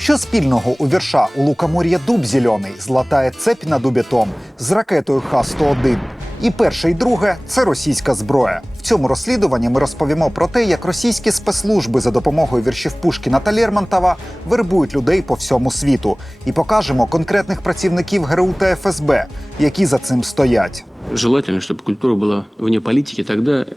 Що спільного у вірша у Лукомор'я дуб зелений златає цепь на дубі Том з ракетою Х-101. І перше, і друге це російська зброя. В цьому розслідуванні ми розповімо про те, як російські спецслужби за допомогою віршів Пушкіна та Лермонтова вербують людей по всьому світу, і покажемо конкретних працівників ГРУ та ФСБ, які за цим стоять. Желательно, чтобы культура была вне политики, тогда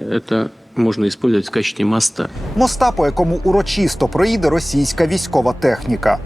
это можно использовать в качестве моста. Моста, по якому урочисто проїде російська військова техніка.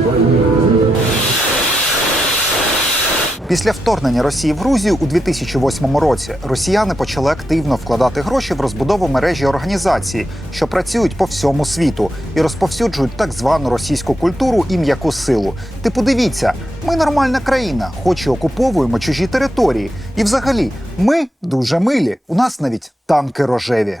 Після вторгнення Росії в Грузію у 2008 році росіяни почали активно вкладати гроші в розбудову мережі організацій, що працюють по всьому світу і розповсюджують так звану російську культуру і м'яку силу. Типу, дивіться, ми нормальна країна, хоч і окуповуємо чужі території. І взагалі, ми дуже милі. У нас навіть танки рожеві.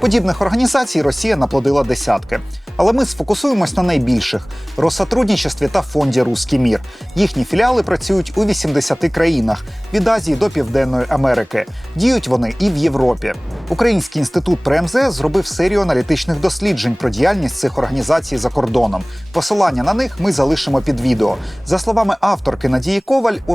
Подібних організацій Росія наплодила десятки. Але ми сфокусуємось на найбільших Россотрудничестві та фонді Руський мір. Їхні філіали працюють у 80 країнах від Азії до Південної Америки. Діють вони і в Європі. Український інститут ПРМЗ зробив серію аналітичних досліджень про діяльність цих організацій за кордоном. Посилання на них ми залишимо під відео. За словами авторки Надії Коваль, у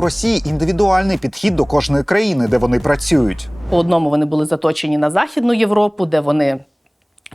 Росії індивідуальний підхід до кожної країни, де вони працюють. По одному вони були заточені на Західну Європу, де вони,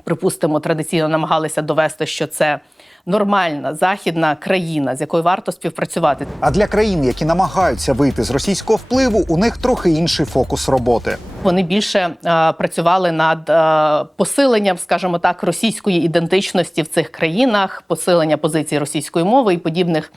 припустимо, традиційно намагалися довести, що це нормальна західна країна, з якою варто співпрацювати. А для країн, які намагаються вийти з російського впливу, у них трохи інший фокус роботи. Вони більше е, працювали над е, посиленням, скажімо так, російської ідентичності в цих країнах, посилення позиції російської мови і подібних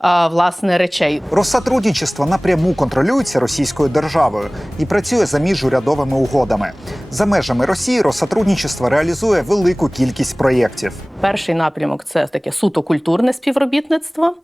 власне речей. Россотрудничество напряму контролюється російською державою і працює за міжурядовими угодами. За межами Росії Россотрудничество реалізує велику кількість проєктів. Перший напрямок це таке суто культурне співробітництво.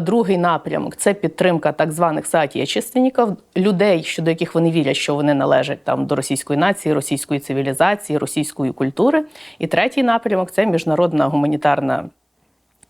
Другий напрямок це підтримка так званих соотечественників, людей, щодо яких вони вірять, що вони належать там до російської нації, російської цивілізації, російської культури. І третій напрямок це міжнародна гуманітарна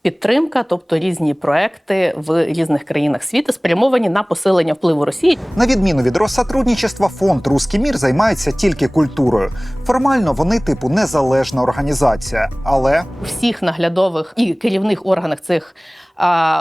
підтримка, тобто різні проекти в різних країнах світу, спрямовані на посилення впливу Росії. На відміну від Россотрудничества, фонд Руський мір займається тільки культурою. Формально вони типу незалежна організація, але У всіх наглядових і керівних органах цих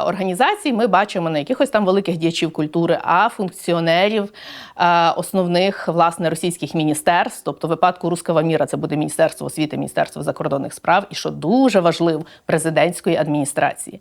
організацій ми бачимо не якихось там великих діячів культури, а функціонерів основних власне російських міністерств. Тобто, в випадку Руского міра це буде Міністерство освіти, Міністерство закордонних справ, і що дуже важливо, президентської адміністрації.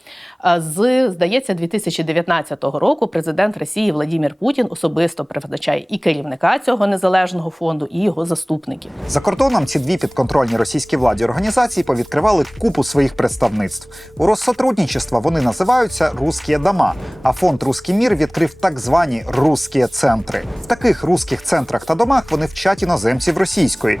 З здається, 2019 року президент Росії Владимир Путін особисто призначає і керівника цього незалежного фонду, і його заступників. за кордоном ці дві підконтрольні російській владі організації повідкривали купу своїх представництв. У Россотрудничества вони називаються Русські дома, а фонд Руський мір відкрив так звані Русські центри. В таких русських центрах та домах вони вчать іноземців російської,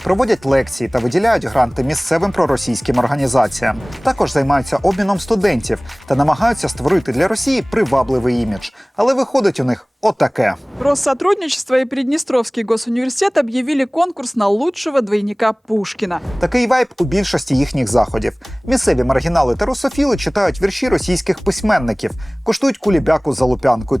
проводять лекції та виділяють гранти місцевим проросійським організаціям. Також займаються обміном студентів та намагаються створити для Росії привабливий імідж. Але виходить у них отаке. Россотрудничество и Приднестровский госуниверситет объявили конкурс на лучшего двойника Пушкина. Такий вайб у більшості їхніх заходів. Місцеві маргінали та русофіли читають вірші російських письменників, куштують кулібяку за лупянкою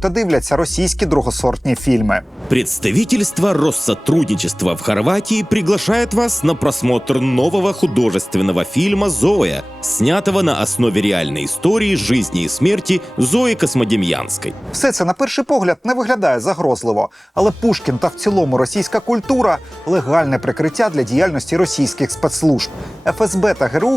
та дивляться російські другосортні фільми. Представительство Россотрудничества в Хорватии приглашает вас на просмотр нового художественного фильма «Зоя», снятого на основе реальной истории жизни и смерти Зої Космодем'янської. Все це на перший погляд не виглядає загрозливо, але Пушкін та в цілому російська культура легальне прикриття для діяльності російських спецслужб. ФСБ та ГРУ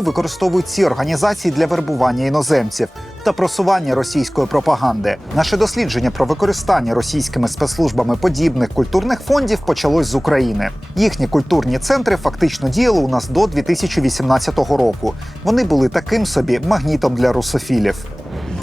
використовують ці організації для вербування іноземців та просування російської пропаганди. Наше дослідження про використання російськими спецслужбами подібних культурних фондів почалось з України. Їхні культурні центри фактично діяли у нас до 2018 року. Вони були таким собі магнітом для русофілів.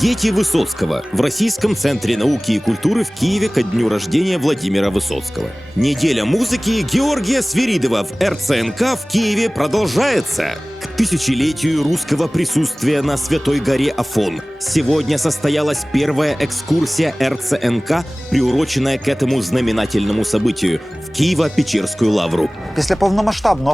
Дети Высоцкого в Российском центре науки и культуры в Киеве ко дню рождения Владимира Высоцкого. Неделя музыки Георгия Свиридова в РЦНК в Киеве продолжается. Тысячелетию русского присутствия на Святой горе Афон сегодня состоялась первая экскурсия РЦНК, приуроченная к этому знаменательному событию. В Киево-Печерскую лавру. Після повномасштабного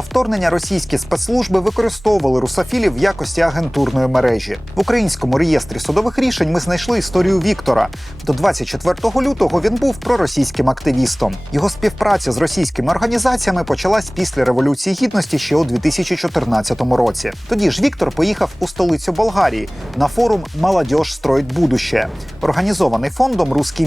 вторгнення російські спецслужби використовували русофілів в якості агентурної мережі. В українському реєстрі судових рішень ми знайшли історію Віктора. До 24 лютого він був проросійським активістом. Його співпраця з російськими організаціями почалась після революції гідності ще у 2014 році. Тоді ж Віктор поїхав у столицю Болгарії на форум Молодіж строїть будуще, організований фондом Руський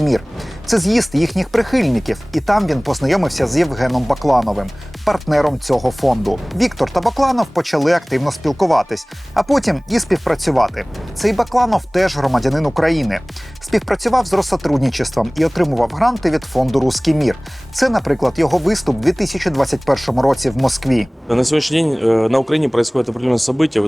мір. Це з'їзд їхніх прихильників, і там він познайомився з Євгеном Баклановим, партнером цього фонду. Віктор та Бакланов почали активно спілкуватись, а потім і співпрацювати. Цей Бакланов теж громадянин України. Співпрацював з Россотрудничеством і отримував гранти від фонду Руський мір. Це, наприклад, його виступ у 2021 році в Москві. На сегодняшний день э, на Украине происходит определенное событие, вы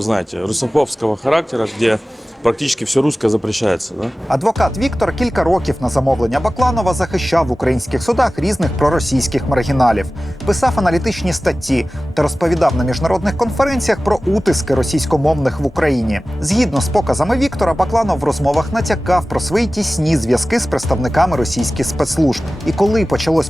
знаете, русофобского характера, где практически все русское запрещается. Да? Адвокат Віктор кілька років на замовлення Бакланова захищав в українських судах різних проросійських маргіналів, писав аналітичні статті та розповідав на міжнародних конференціях про утиски російськомовних в Україні. Згідно з показами Віктора, Бакланов в розмовах натякав про свої тісні зв'язки з представниками російських спецслужб. І коли почалось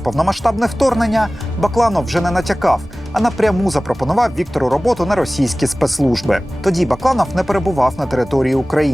повномасштабне вторгнення, Бакланов вже не натякав, а напряму запропонував Віктору роботу на російські спецслужби. Тоді Бакланов не перебував на території України.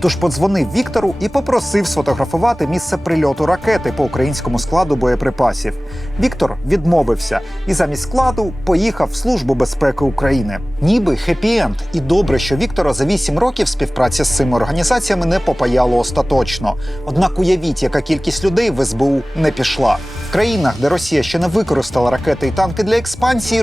Тож подзвонив Віктору і попросив сфотографувати місце прильоту ракети по українському складу боєприпасів. Віктор відмовився і замість складу поїхав в Службу безпеки України. Ніби хеппі-енд. І добре, що Віктора за 8 років співпраця з цими організаціями не попаяло остаточно. Однак уявіть, яка кількість людей в СБУ не пішла. В країнах, де Росія ще не використала ракети і танки для експансії,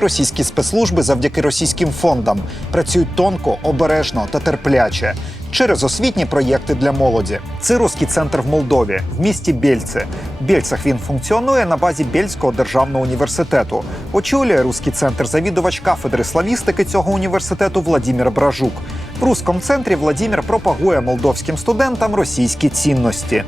російські спецслужби завдяки російським фондам працюють тонко, обережно та терпляче. Через освітні проєкти для молоді. Це руський центр в Молдові, в місті Бєльце. В Бєльцах він функціонує на базі Бєльського державного університету. Очолює руський центр завідувач кафедри славістики цього університету Владимир Бражук. В руському центрі Владимир пропагує молдовським студентам російські цінності.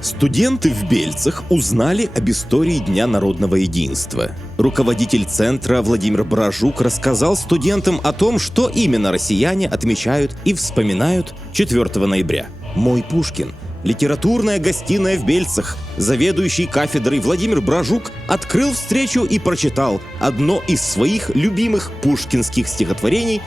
Студенты в Бельцах узнали об истории Дня народного единства. Руководитель центра Владимир Бражук рассказал студентам о том, что именно россияне отмечают и вспоминают 4 ноября. «Мой Пушкин» Литературная гостиная в Бельцах. Заведующий кафедрой Владимир Бражук открыл встречу и прочитал одно из своих любимых пушкинских стихотворений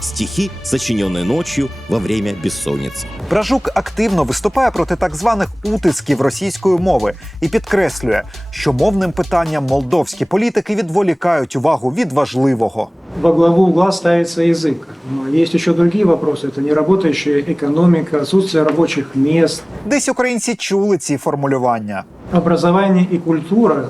«Стихи, сочиненные ночью во время бессонницы». Бражук активно виступає проти так званих утисків російської мови і підкреслює, що мовним питанням молдовські політики відволікають увагу від важливого. во главу угла ставится язык. Но есть еще другие вопросы. Это неработающая экономика, отсутствие рабочих мест. Десь українці чули ці формулювання. Образование и культура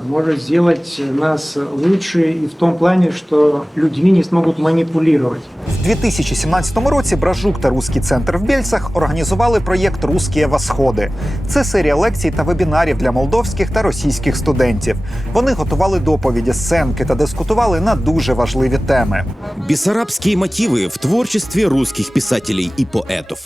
может сделать нас лучше и в том плане, что людьми не смогут манипулировать. В 2017 році Бражук та Руський центр в Бєльцах організували проєкт Русські восходи. Це серія лекцій та вебінарів для молдовських та російських студентів. Вони готували доповіді, сценки та дискутували на дуже важливі теми. Бессарабские мотивы в творчестве русских писателей и поэтов.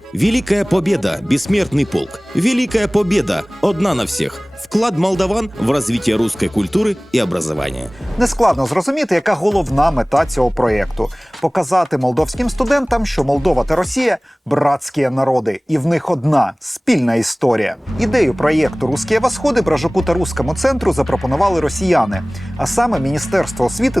Великая победа, бессмертный полк. Великая победа, одна на всех. Вклад молдаван в развитие русской культуры и образования. Нескладно зрозуміти, яка головна мета цього проєкту показати молдовським студентам, що Молдова та Росія братські народи, і в них одна спільна історія. Ідею проєкту Русські восходи Бражуку та Руському центру запропонували росіяни, а саме Міністерство освіти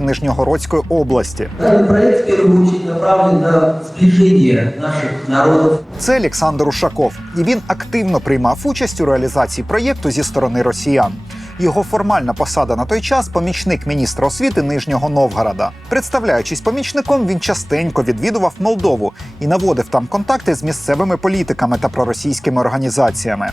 Нижньогородської області. Данный проект в первую очередь направлен на сближение наших народов Це Олександр Ушаков, і він активно приймав участь у реалізації проєкту зі сторони росіян. Його формальна посада на той час помічник міністра освіти Нижнього Новгорода. Представляючись помічником, він частенько відвідував Молдову і наводив там контакти з місцевими політиками та проросійськими організаціями.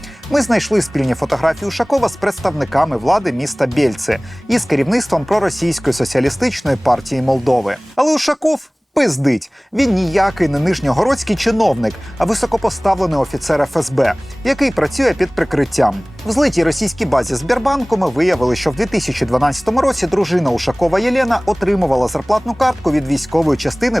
Ми знайшли спільні фотографії Ушакова з представниками влади міста Бєльце і з керівництвом проросійської соціалістичної партії Молдови. Але Ушаков Пиздить, він ніякий не нижньогородський чиновник, а високопоставлений офіцер ФСБ, який працює під прикриттям. В злитій російській базі Сбербанку ми виявили, що в 2012 році дружина Ушакова Єлена отримувала зарплатну картку від військової частини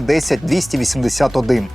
10281.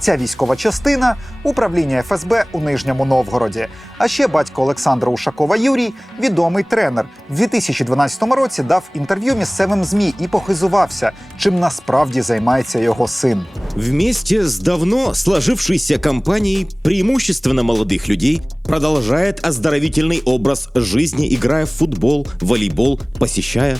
Ця військова частина управління ФСБ у Нижньому Новгороді. А ще батько Олександра Ушакова Юрій, відомий тренер, в 2012 році дав інтерв'ю місцевим змі і похизувався, чим насправді займається його син. Вместе с давно сложившейся компанией преимущественно молодых людей продолжает оздоровительный образ жизни, играя в футбол, волейбол, посещая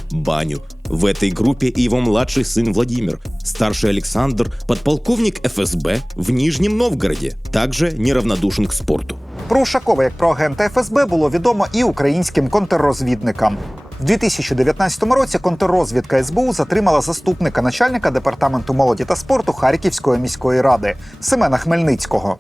баню. В этой группе и его младший сын Владимир, старший Александр, подполковник ФСБ в Нижнем Новгороде, также неравнодушен к спорту. Про Ушакова як про агента ФСБ було відомо і українським контррозвідникам. В 2019 році контррозвідка СБУ затримала заступника начальника департаменту молоді та спорту Харківської міської ради Семена Хмельницького.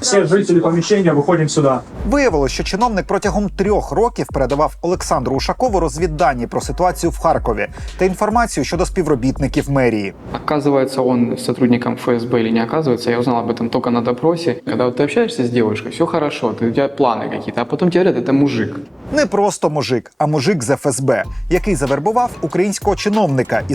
Все жители помещения выходим сюда. Виявилось, що чиновник протягом трьох років передавав Олександру Ушакову розвіддані про ситуацію в Харкові та інформацію щодо співробітників мерії. Оказывается, он сотрудником ФСБ или не оказывается, я узнал об этом только на допросе. Когда вот ты общаешься с девушкой, все хорошо, ты, у тебя планы какие-то, а потом тебе говорят, это мужик. Не просто мужик, а мужик з ФСБ, який завербував українського чиновника і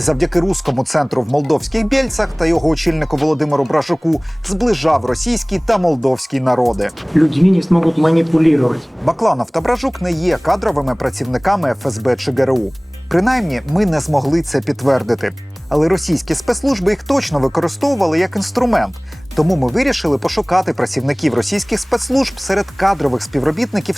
завдяки руському центру в молдовських бєльцях та його очільнику Володимиру Бражуку зближав російські та молдовські народи. Людьми не смогут манипулировать. Бакланов та Бражук не є кадровими працівниками ФСБ чи ГРУ. Принаймні, ми не змогли це підтвердити. Але російські спецслужби їх точно використовували як інструмент. Тому ми вирішили пошукати працівників російських спецслужб серед кадрових співробітників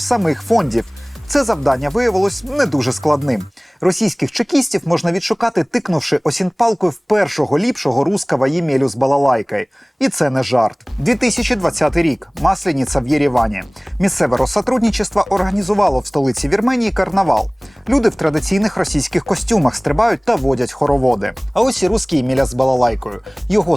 самих фондів. Це завдання виявилось не дуже складним. Російських чекістів можна відшукати, тикнувши осінпалкою в першого ліпшого руского ємелю з балалайкою. І це не жарт. 2020 рік. Масленіца в Єревані. Місцеве розсотрудничество організувало в столиці Вірменії карнавал. Люди в традиційних російських костюмах стрибають та водять хороводи. А ось і русський Ємеля з балалайкою. Його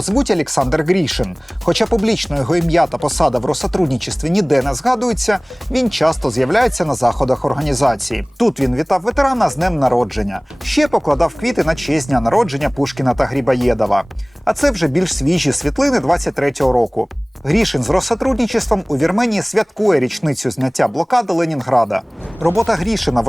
звуть Олександр Грішин. Хоча публічно його ім'я та посада в розсотрудничестві ніде не згадується, він часто з'являється на заходах організації. Тут він вітав ветерана з днем народження. Ще покладав квіти на честь дня народження Пушкіна та Грібаєдова. А це вже більш свіжі світлини 23-го року. Грішин з розсотрудничеством у Вірменії святкує річницю зняття блокади Ленінграда. Робота Грішина в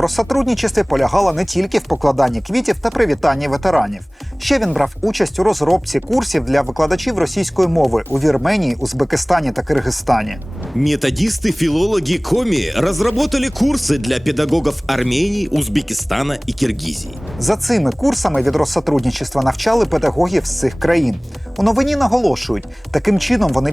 розсотрудничестві полягала не тільки в покладанні квітів та привітанні ветеранів. Ще він брав участь у розробці курсів для викладачів російської мови у Вірменії, Узбекистані та Киргизстані. Методисты, филологи, коми разработали курсы для педагогов Армении, Узбекистана и Киргизии. За цими курсами від Россотрудничества навчали педагогів з цих країн. У новині наголошують, таким чином вони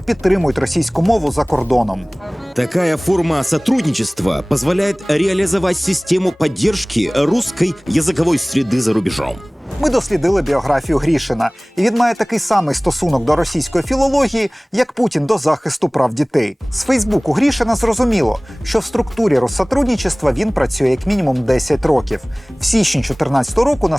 підтримують російську мову за кордоном. Такая форма сотрудничества позволяет реализовать систему поддержки русской языковой среды за рубежом. Ми дослідили біографію Грішина, і він має такий самий стосунок до російської філології, як Путін до захисту прав дітей. З Фейсбуку Грішина зрозуміло, що в структурі розсотрудничества він працює як мінімум 10 років. В січні 2014 року на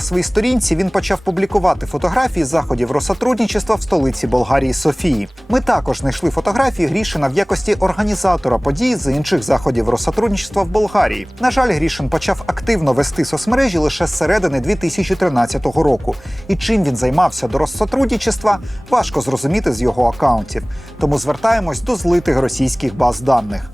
своїй сторінці він почав публікувати фотографії заходів розсотрудничества в столиці Болгарії Софії. Ми також знайшли фотографії Грішина в якості організатора подій з інших заходів розсотрудничества в Болгарії. На жаль, Грішин почав активно вести соцмережі лише з середини 2013 року. І чим він займався до розсотрудничества, важко зрозуміти з його акаунтів. Тому звертаємось до злитих російських баз даних.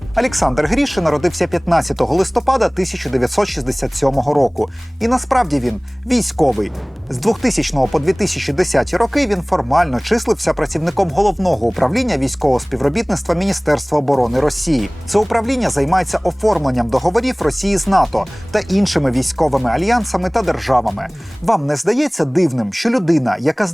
Олександр Грішин народився 15 листопада 1967 року. І насправді він військовий. З 2000 по 2010 роки він формально числився працівником головного управління військового співробітництва Міністерства оборони Росії. Це управління займається оформленням договорів Росії з НАТО та іншими військовими альянсами та державами. Вам не здається дивним, що людина, яка з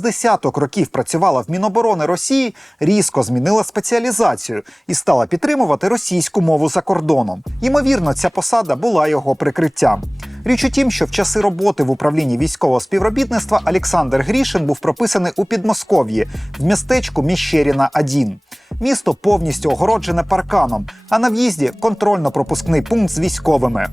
десяток років працювала в Міноборони Росії, різко змінила спеціалізацію і стала підтримувати російську мову за кордоном. Ймовірно, ця посада була його прикриттям. Річ у тім, що в часи роботи в управлінні військового співробітництва Олександр Грішин був прописаний у Підмосков'ї в містечку Міщеріна 1 Місто повністю огороджене парканом, а на в'їзді контрольно-пропускний пункт з військовими.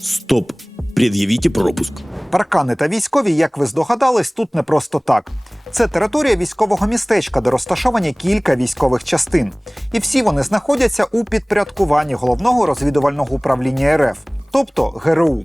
Стоп, предъявите пропуск. Паркани та військові, як ви здогадались, тут не просто так. Це територія військового містечка, де розташовані кілька військових частин. І всі вони знаходяться у підпорядкуванні головного розвідувального управління РФ. Тобто ГРУ.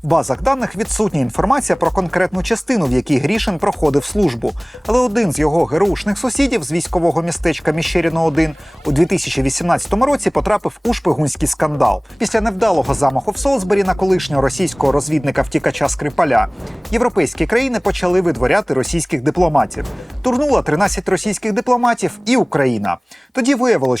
В базах даних відсутня інформація про конкретну частину, в якій Грішин проходив службу. Але один з його ГРУшних сусідів з військового містечка Міщеріно 1 у 2018 році потрапив у шпигунський скандал. Після невдалого замаху в Солсбері на колишнього російського розвідника втікача Скрипаля європейські країни почали видворяти російських дипломатів. Турнула 13 російських дипломатів і Україна. Тоді виявилось,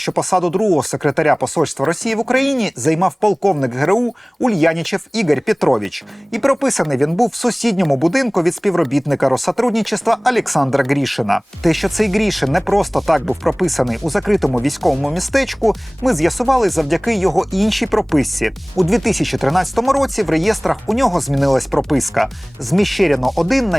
що посаду другого секретаря посольства Росії в Україні займав полковник ГРУ Ульянічев Ігор Петрович. І прописаний він був в сусідньому будинку від співробітника Россотрудничества Олександра Грішина. Те, що цей Грішин не просто так був прописаний у закритому військовому містечку, ми з'ясували завдяки його іншій прописці. У 2013 році в реєстрах у нього змінилась прописка з Міщеріно 1 на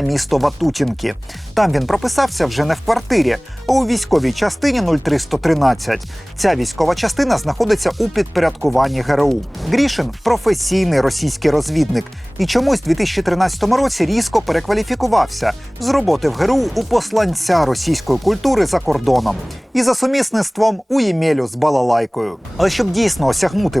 місто Ватутінки. Там він прописався вже не в квартирі, а у військовій частині 03113. Ця військова частина знаходиться у підпорядкуванні ГРУ. Грішин професійний російський розвідник і чомусь в 2013 році різко перекваліфікувався з роботи в ГРУ у посланця російської культури за кордоном і за сумісництвом у Ємелю з балалайкою. Але щоб дійсно осягнути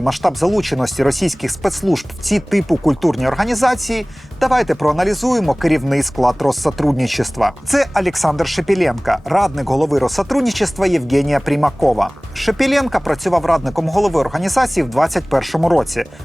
масштаб залученості російських спецслужб в ці типу культурні організації, давайте проаналізуємо керівний склад Россотрудничества. Це Олександр Шепеленко, радник голови Россотрудничества Євгенія Примакова. Шепеленко працював радником голови організації в 2021 році,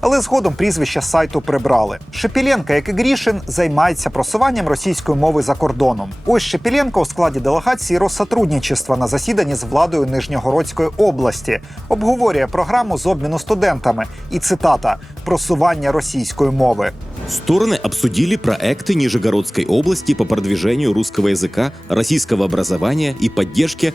але згодом прізвище з сайту прибрали. Шепеленко, як і Грішин, займається просуванням російської мови за кордоном. Ось Шепеленко у складі делегації Россотрудничества на засіданні з владою Нижньогородської області обговорює програму з обміну студентами і цитата просування російської мови. Стороны обсудили проекты Нижегородской области по продвижению русского языка, российского образования и поддержке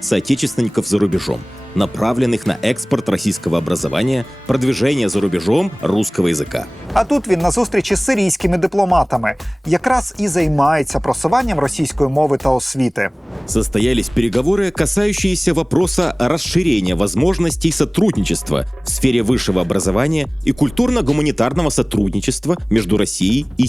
соотечественников за рубежом, направленных на экспорт российского образования, продвижение за рубежом русского языка. А тут він на зустрічі з сирійськими дипломатами якраз і займається просуванням російської мови та освіти. Состоялись переговоры, касающиеся вопроса расширения возможностей сотрудничества в сфере высшего образования и культурно-гуманитарного сотрудничества между Россией и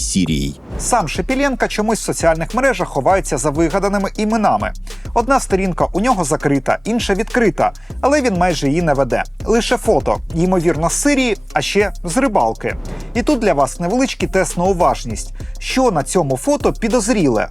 Сирией. Сам Шепеленко чомусь в соціальних мережах ховається за вигаданими іменами. Одна сторінка у нього закрита, інша відкрита, але він майже її не веде. Лише фото, ймовірно, з Сирії, а ще з рибалки. І тут для вас невеличкий тест на уважність. Що на цьому фото підозріле?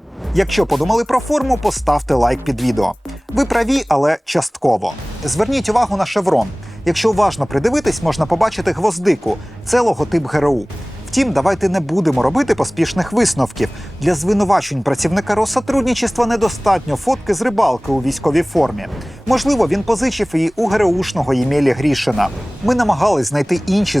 Якщо подумали про форму, поставте лайк під відео. Ви праві, але частково. Зверніть увагу на шеврон. Якщо уважно придивитись, можна побачити гвоздику. Це логотип ГРУ. Втім, давайте не будемо робити поспішних висновків. Для звинувачень працівника Россотрудничества недостатньо фотки з рибалки у військовій формі. Можливо, він позичив її у ГРУшного Ємелі Грішина. Ми намагались знайти інші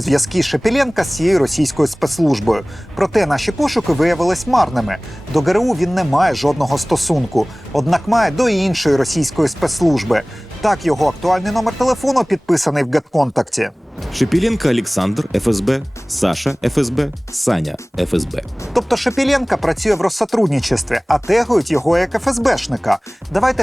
зв'язки Шепеленка з цією російською спецслужбою. Проте наші пошуки виявились марними. До ГРУ він не має жодного стосунку, однак має до іншої російської спецслужби. Так його актуальний номер телефону підписаний в GetContact. Шепеленко Олександр ФСБ, Саша, ФСБ, Саня, ФСБ. Тобто Шепіленко працює в розсотрудничестві, а тегують його як ФСБшника. Давайте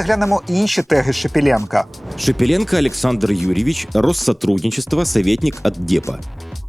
глянемо інші теги Шепіленка. Шепіленко Олександр Юрійович, Россотрудничество, советник от ДЕПа.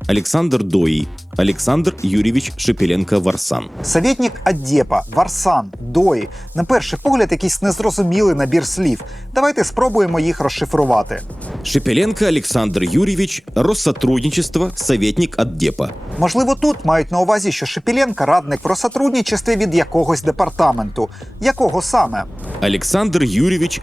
Александр Дои, Александр Юрьевич Шепеленко Варсан. Советник Аддєпа, Варсан, Дої. На перший погляд, якийсь незрозумілий набір слів. Давайте спробуємо їх розшифрувати. Шепеленко Александр Юрьевич, Россотрудничество, советник от ДЕПа. Можливо, тут мають на увазі, що Шепеленко радник в Россотрудничестві від якогось департаменту. Якого саме? Александр Юрьевич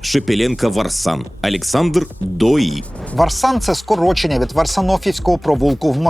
Шепеленко Варсан. Александр Дои. Варсан це скорочення від Варсанофівського провулку в Москві.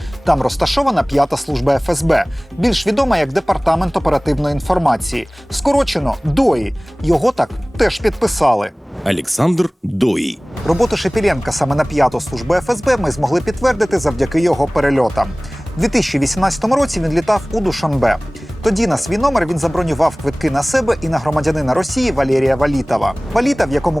Там розташована п'ята служба ФСБ, більш відома як департамент оперативної інформації. Скорочено ДОІ. Його так теж підписали. Олександр Дої. Роботу Шепіленка саме на п'яту службу ФСБ ми змогли підтвердити завдяки його перельотам. У 2018 році він літав у Душанбе. Тоді на свій номер він забронював квитки на себе і на громадянина Росії Валерія Валітова. Валіта, в якому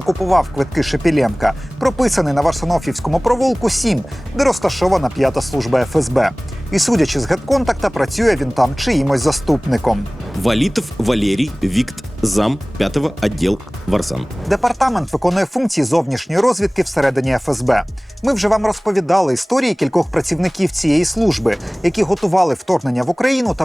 купував квитки Шепеленка, прописаний на Варсонофівському провулку 7, де розташована п'ята служба ФСБ. І судячи з гетконтакта, працює він там чиїмось заступником. Валитов Валерий Викт, зам 5 отдел Варсан. Департамент виконує функції зовнішньої розвідки всередині ФСБ. Ми вже вам розповідали історії кількох працівників цієї служби, які готували вторгнення в Україну та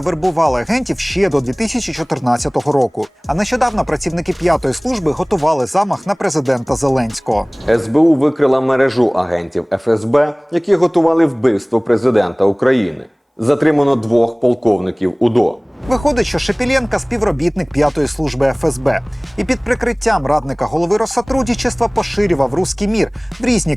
вербували агентів ще до 2014 року. А нещодавно працівники п'ятої служби готували замах на президента Зеленського. СБУ викрила мережу агентів ФСБ, які готували вбивство президента України. Затримано двох полковників УДО. Виходить, що Шепіленка співробітник п'ятої служби ФСБ, і під прикриттям радника голови Россотрудничества поширював руський мір в різні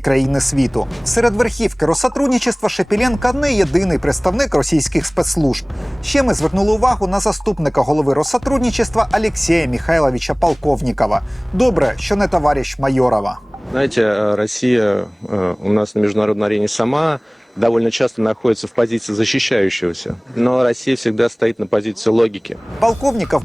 країни світу. Серед верхівки Россотрудничества Шепіленка не єдиний представник російських спецслужб. Ще ми звернули увагу на заступника голови Россотрудничества Алексея Михайловича Полковнікова. Добре, що не товариш Майорова. Знаете, Россия э, у нас на международной арене сама довольно часто находится в позиции защищающегося. Но Россия всегда стоит на позиции логики. Полковніков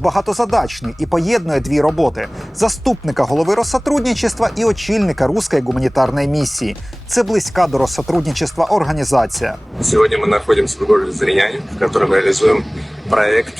багатозадачний і поєднує дві роботи: заступника голови Россотрудничества і очільника руської гуманітарної місії. Це близька до Россотрудничества організація. Сегодня мы находимся в городе Зряняне, в котором реализуем проект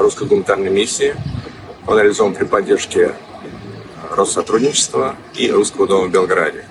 русской гуманитарной миссии. Он реализован при поддержке Россотрудничества и Русского дома в Белграде.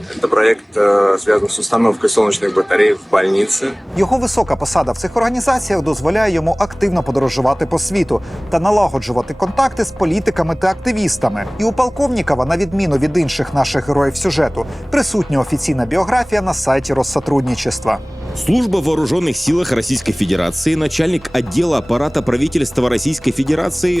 Это проект э, связан с установкой солнечных батарей в больнице, Його висока посада в цих організаціях дозволяє йому активно подорожувати по світу та налагоджувати контакти з політиками та активістами. І у полковнікова, на відміну від інших наших героїв сюжету, присутня офіційна біографія на сайті Россотрудничества. Служба в вооруженных силах Российской Федерации, начальник отдела аппарата правительства Российской Федерации,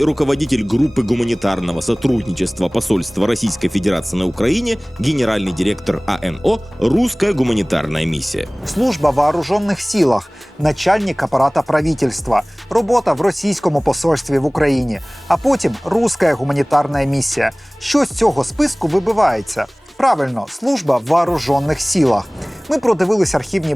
руководитель группы гуманитарного сотрудничества посольства Российской Федерации на Украине, генеральный директор АНО «Русская гуманитарная миссия». Служба в вооружених силах, начальник апарата правительства, робота в російському посольстві в Україні, а потім руська гуманітарна місія. Що з цього списку вибивається? Правильно, служба в вооружених силах. Ми продивились архівні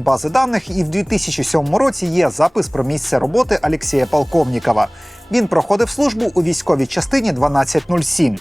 бази даних, і в 2007 році є запис про місце роботи Алексія Полковнікова. Він проходив службу у військовій частині 1207.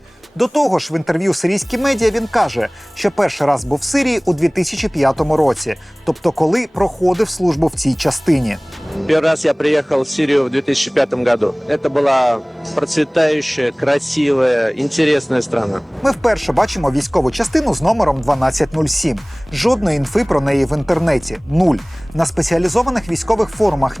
До того ж, в інтерв'ю сирійській медіа він каже, що перший раз був в Сирії у 2005 році, тобто коли проходив службу в цій частині. Первый раз я приехал в Сирию в 2005 году. Это была процветающая, красивая, интересная страна. Ми вперше бачимо військову частину з номером 1207. Жодної інфи про неї в інтернеті. Нуль. На спеціалізованих військових форумах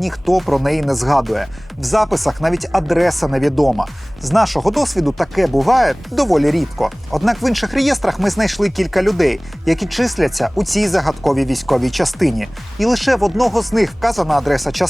ніхто про неї не згадує. В записах навіть адреса невідома. З нашого досвіду таке буває доволі рідко. Однак в інших реєстрах ми знайшли кілька людей, які числяться у цій загадковій військовій частині. І лише в одного з них вказана адреса частини.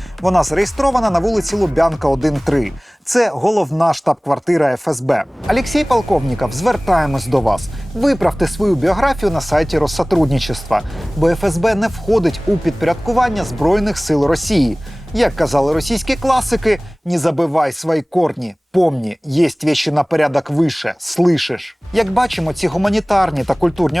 Вона зареєстрована на вулиці Лубянка 1-3. Це головна штаб-квартира ФСБ. Олексій Полковніков, звертаємось до вас. Виправте свою біографію на сайті Россотрудничества, бо ФСБ не входить у підпорядкування Збройних сил Росії. Як казали російські класики, не забивай свої корні. Помні, єсть вещи на порядок вище, слышиш. Як бачимо, ці гуманітарні та культурні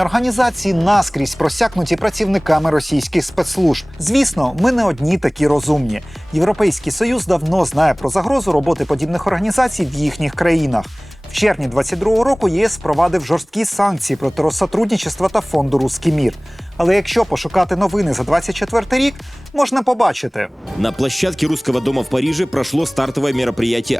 організації наскрізь просякнуті працівниками російських спецслужб. Звісно, ми не одні такі розумні. Європейський союз давно знає про загрозу роботи подібних організацій в їхніх країнах. В червні 22-го року ЄС впровадив жорсткі санкції проти Россотрудничества та фонду Руський мір. Але якщо пошукати новини за 24 рік, можна побачити. На площадке Русского дома в Париже прошло стартовое мероприятие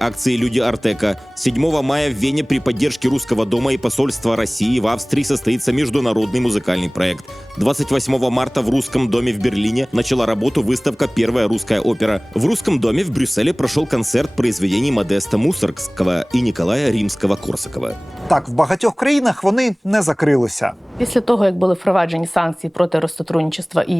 акции «Люди Артека». 7 мая в Вене при поддержке Русского дома и посольства России в Австрии состоится международный музыкальный проект. 28 марта в Русском доме в Берлине начала работу выставка «Первая русская опера». В Русском доме в Брюсселе прошел концерт произведений Модеста Мусоргского и Николая Римского-Корсакова. Так, в багатьох країнах вони не закрилися. Після того, як були впроваджені санкції проти Россотрудничества і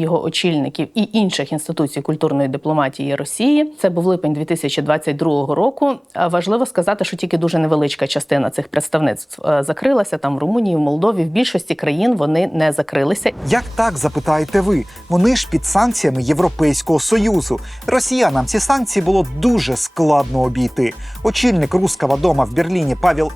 його очільників і інших інституцій культурної дипломатії Росії, це був липень 2022 року. Важливо сказати, що тільки дуже невеличка частина цих представництв е, закрилася там в Румунії, в Молдові. В більшості країн вони не закрилися. Як так запитаєте ви? Вони ж під санкціями Європейського союзу. Росіянам ці санкції було дуже складно обійти. Очільник Руського дома в Берліні Павел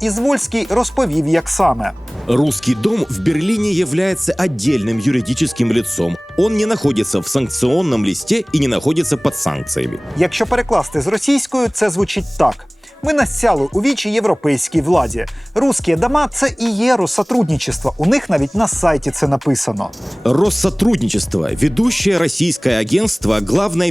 Ізвольський розповів, як саме. Русский дом в Берлине является отдельным юридическим лицом. Он не находится в санкционном листе и не находится под санкциями. Якщо перекласти з російською, це звучить так: ми насяли у вічі європейській владі. Русські дома це і є Россотрудничество. У них навіть на сайті це написано. Россотрудничество – ведущее российское агентство, главная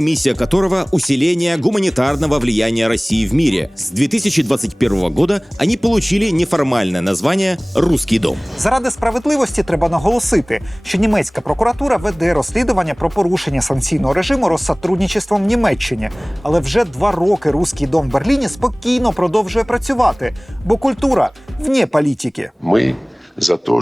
миссия которого – усиление гуманитарного влияния России в мире. С 2021 года они получили неформальное название «Русский дом». Заради справедливості треба наголосити, що німецька прокуратура веде розслідування про порушення санкційного режиму розсотрудничеством в Німеччині. Але вже два роки руський дом в Берліні спокійно продовжує працювати, бо культура вне політики. Мы за то,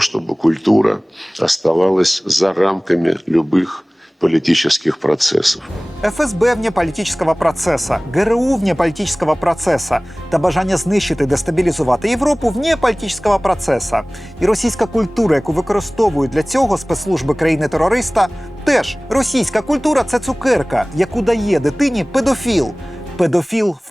чтобы культура оставалась за рамками любых политических процессов. ФСБ вне політичного процесу, ГРУ вне політичного процесу та бажання знищити дестабілізувати Європу вне політичного процесу. І російська культура, яку використовують для цього спецслужби країни-терориста, теж російська культура це цукерка, яку дає дитині педофіл. Педофіл в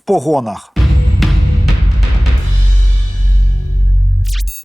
погонах.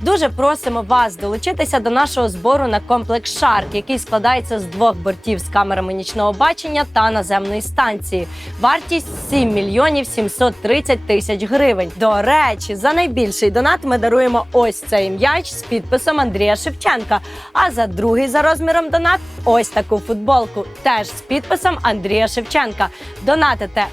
Дуже просимо вас долучитися до нашого збору на комплекс Шарк, який складається з двох бортів з камерами нічного бачення та наземної станції. Вартість 7 мільйонів 730 тисяч гривень. До речі, за найбільший донат ми даруємо ось цей м'яч з підписом Андрія Шевченка. А за другий за розміром донат ось таку футболку, теж з підписом Андрія Шевченка. Донатите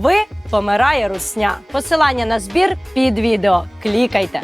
ви, помирає русня. Посилання на збір під відео. Клікайте.